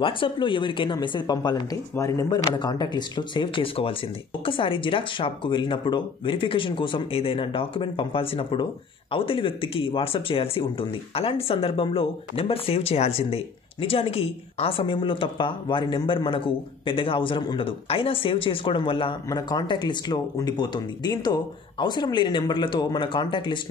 వాట్సాప్లో ఎవరికైనా మెసేజ్ పంపాలంటే వారి నెంబర్ మన కాంటాక్ట్ లిస్ట్లో సేవ్ చేసుకోవాల్సిందే. ఒక్కసారి జిరాక్స్ షాప్కు వెళ్ళినప్పుడో వెరిఫికేషన్ కోసం ఏదైనా డాక్యుమెంట్ పంపాల్సినప్పుడో అవతలి వ్యక్తికి వాట్సాప్ చేయాల్సి ఉంటుంది. అలాంటి సందర్భంలో నెంబర్ సేవ్ చేయాల్సిందే. నిజానికి ఆ సమయంలో తప్ప వారి నెంబర్ మనకు పెద్దగా అవసరం ఉండదు. అయినా సేవ్ చేసుకోవడం వల్ల మన కాంటాక్ట్ లిస్ట్లో ఉండిపోతుంది. దీంతో అవసరం లేని నెంబర్లతో మన కాంటాక్ట్ లిస్ట్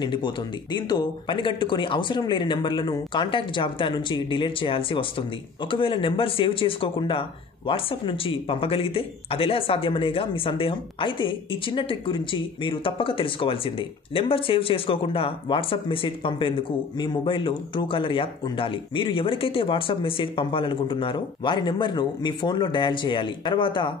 నిండిపోతుంది. దీంతో పనిగట్టుకుని అవసరం లేని నెంబర్లను కాంటాక్ట్ జాబితా నుంచి డిలీట్ చేయాల్సి వస్తుంది. ఒకవేళ నెంబర్ సేవ్ చేసుకోకుండా వాట్సాప్ నుంచి పంపగలిగితే అదెలా సాధ్యమనేగా మీ సందేహం. అయితే ఈ చిన్న ట్రిక్ గురించి మీరు తప్పక తెలుసుకోవాల్సిందే. నెంబర్ సేవ్ చేసుకోకుండా వాట్సాప్ మెసేజ్ పంపేందుకు మీ మొబైల్లో ట్రూ కాలర్ యాప్ ఉండాలి. మీరు ఎవరికైతే వాట్సాప్ మెసేజ్ పంపాలనుకుంటున్నారో వారి నెంబర్ను మీ ఫోన్లో డయల్ చేయాలి. తర్వాత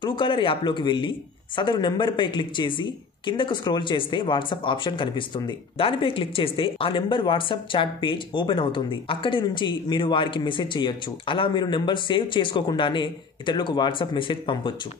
ట్రూ కాలర్ యాప్లోకి వెళ్ళి సదరు నెంబర్పై క్లిక్ చేసి కిందకు స్క్రోల్ చేస్తే వాట్సాప్ ఆప్షన్ కనిపిస్తుంది. దానిపై క్లిక్ చేస్తే ఆ number WhatsApp chat page open అవుతుంది. అక్కడి నుంచి మీరు వారికి మెసేజ్ చేయొచ్చు. అలా మీరు నెంబర్ సేవ్ చేసుకోకుండానే ఇతరులకు వాట్సాప్ మెసేజ్ పంపొచ్చు.